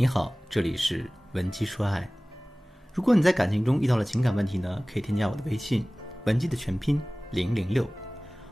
你好，这里是文姬说爱。如果你在感情中遇到了情感问题呢，可以添加我的微信文姬的全拼零零六，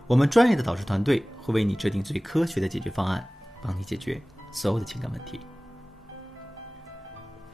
我们专业的导师团队会为你制定最科学的解决方案，帮你解决所有的情感问题。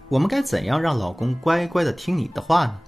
我们该怎样让老公乖乖的听你的话呢？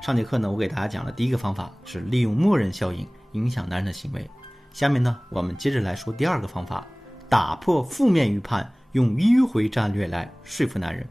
上节课呢，我给大家讲了第一个方法是利用默认效应影响男人的行为。下面呢，我们接着来说第二个方法，打破负面预判，用迂回战略来说服男人。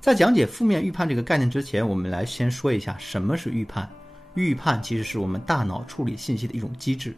在讲解负面预判这个概念之前，我们来先说一下什么是预判。预判其实是我们大脑处理信息的一种机制。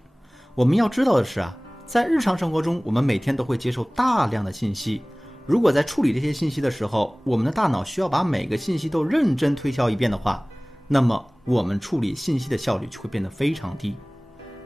我们要知道的是啊，在日常生活中，我们每天都会接受大量的信息。如果在处理这些信息的时候，我们的大脑需要把每个信息都认真推敲一遍的话，那么我们处理信息的效率就会变得非常低。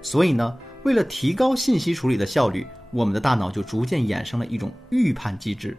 所以呢，为了提高信息处理的效率，我们的大脑就逐渐衍生了一种预判机制。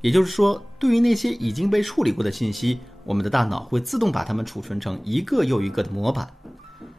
也就是说，对于那些已经被处理过的信息，我们的大脑会自动把它们储存成一个又一个的模板。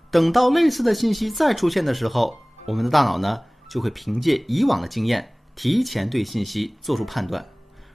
等到类似的信息再出现的时候，我们的大脑呢就会凭借以往的经验，提前对信息做出判断。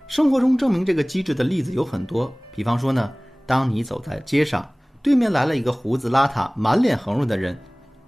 生活中证明这个机制的例子有很多，比方说呢，当你走在街上，对面来了一个胡子邋遢、满脸横肉的人。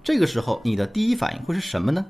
这个时候，你的第一反应会是什么呢？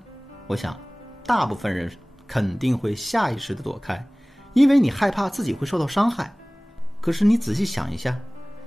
我想，大部分人肯定会下意识的躲开，因为你害怕自己会受到伤害。可是你仔细想一下，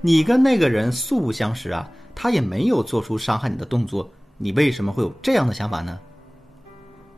你跟那个人素不相识啊，他也没有做出伤害你的动作，你为什么会有这样的想法呢？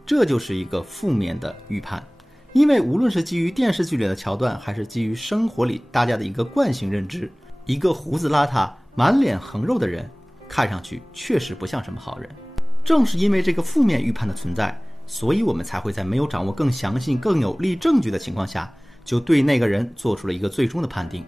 这就是一个负面的预判，因为无论是基于电视剧里的桥段，还是基于生活里大家的一个惯性认知，一个胡子邋遢、满脸横肉的人。看上去确实不像什么好人，正是因为这个负面预判的存在，所以我们才会在没有掌握更详细、更有力证据的情况下，就对那个人做出了一个最终的判定。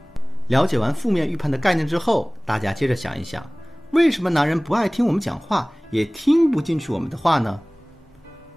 了解完负面预判的概念之后，大家接着想一想，为什么男人不爱听我们讲话，也听不进去我们的话呢？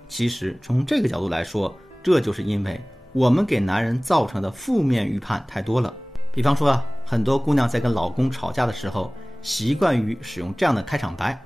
其实从这个角度来说，这就是因为我们给男人造成的负面预判太多了。比方说啊，很多姑娘在跟老公吵架的时候。习惯于使用这样的开场白，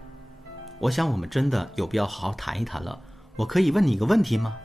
我想我们真的有必要好好谈一谈了。我可以问你一个问题吗？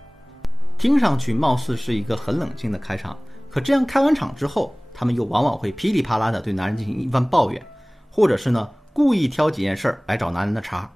听上去貌似是一个很冷静的开场，可这样开完场之后，他们又往往会噼里啪啦的对男人进行一番抱怨，或者是呢故意挑几件事儿来找男人的茬。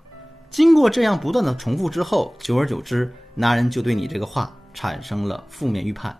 经过这样不断的重复之后，久而久之，男人就对你这个话产生了负面预判。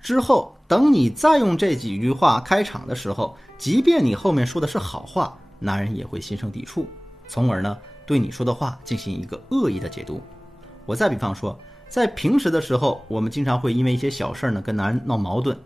之后，等你再用这几句话开场的时候，即便你后面说的是好话，男人也会心生抵触，从而呢对你说的话进行一个恶意的解读。我再比方说，在平时的时候，我们经常会因为一些小事儿呢跟男人闹矛盾，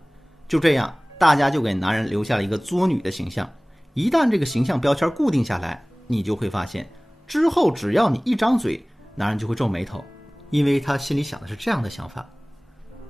就这样，大家就给男人留下了一个作女的形象。一旦这个形象标签固定下来，你就会发现，之后只要你一张嘴，男人就会皱眉头，因为他心里想的是这样的想法。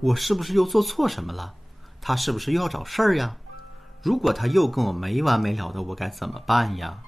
我是不是又做错什么了？他是不是又要找事儿呀？如果他又跟我没完没了的，我该怎么办呀？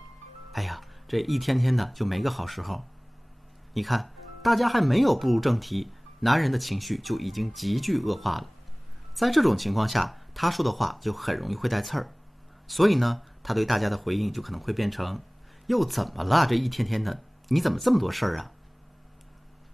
哎呀，这一天天的就没个好时候。你看，大家还没有步入正题，男人的情绪就已经急剧恶化了。在这种情况下，他说的话就很容易会带刺儿。所以呢，他对大家的回应就可能会变成：又怎么了？这一天天的，你怎么这么多事儿啊？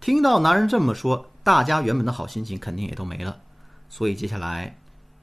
听到男人这么说。大家原本的好心情肯定也都没了，所以接下来，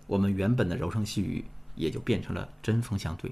我们原本的柔声细语也就变成了针锋相对。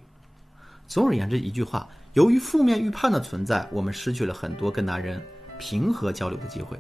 总而言之，一句话，由于负面预判的存在，我们失去了很多跟男人平和交流的机会。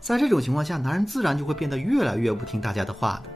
在这种情况下，男人自然就会变得越来越不听大家的话的。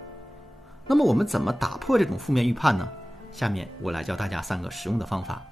那么，我们怎么打破这种负面预判呢？下面我来教大家三个实用的方法。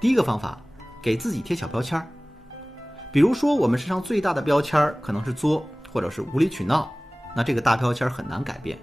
第一个方法，给自己贴小标签儿，比如说我们身上最大的标签儿可能是作。或者是无理取闹，那这个大标签很难改变。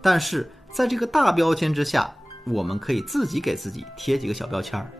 但是在这个大标签之下，我们可以自己给自己贴几个小标签儿。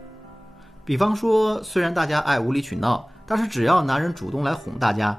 比方说，虽然大家爱无理取闹，但是只要男人主动来哄大家，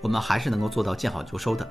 我们还是能够做到见好就收的。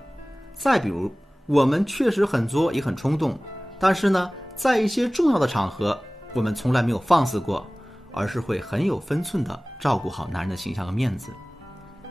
再比如，我们确实很作也很冲动，但是呢，在一些重要的场合，我们从来没有放肆过，而是会很有分寸的照顾好男人的形象和面子。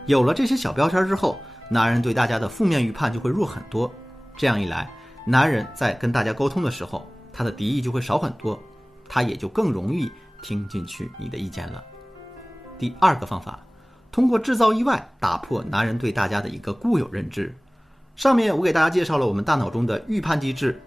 有了这些小标签之后。男人对大家的负面预判就会弱很多，这样一来，男人在跟大家沟通的时候，他的敌意就会少很多，他也就更容易听进去你的意见了。第二个方法，通过制造意外打破男人对大家的一个固有认知。上面我给大家介绍了我们大脑中的预判机制，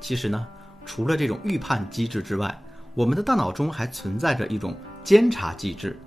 其实呢，除了这种预判机制之外，我们的大脑中还存在着一种监察机制。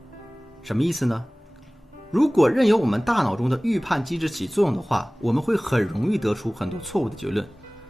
什么意思呢？如果任由我们大脑中的预判机制起作用的话，我们会很容易得出很多错误的结论，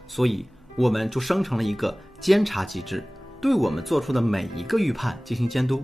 所以我们就生成了一个监察机制，对我们做出的每一个预判进行监督。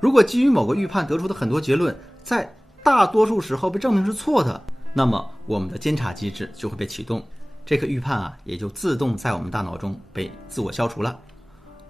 如果基于某个预判得出的很多结论，在大多数时候被证明是错的，那么我们的监察机制就会被启动，这个预判啊也就自动在我们大脑中被自我消除了。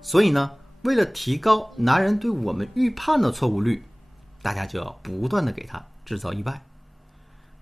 所以呢，为了提高男人对我们预判的错误率，大家就要不断的给他制造意外。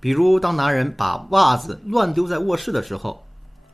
比如，当男人把袜子乱丢在卧室的时候，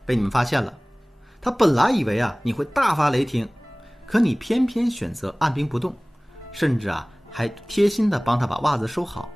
被你们发现了，他本来以为啊你会大发雷霆，可你偏偏选择按兵不动。甚至啊，还贴心的帮他把袜子收好。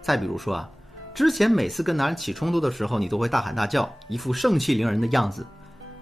再比如说啊，之前每次跟男人起冲突的时候，你都会大喊大叫，一副盛气凌人的样子。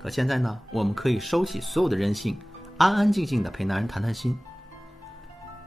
可现在呢，我们可以收起所有的任性，安安静静的陪男人谈谈心。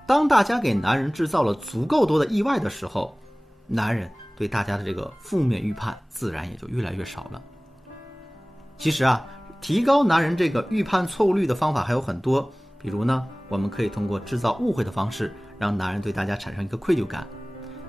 当大家给男人制造了足够多的意外的时候，男人对大家的这个负面预判自然也就越来越少了。其实啊，提高男人这个预判错误率的方法还有很多。比如呢，我们可以通过制造误会的方式，让男人对大家产生一个愧疚感。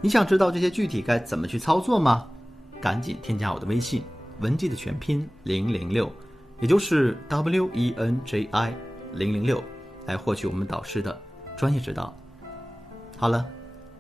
你想知道这些具体该怎么去操作吗？赶紧添加我的微信文姬的全拼零零六，也就是 W E N J I 零零六，来获取我们导师的专业指导。好了，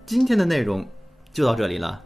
今天的内容就到这里了，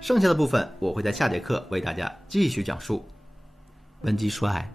剩下的部分我会在下节课为大家继续讲述。文姬说爱，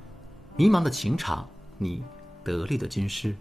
迷茫的情场，你得力的军师。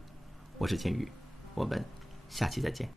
我是千羽，我们下期再见。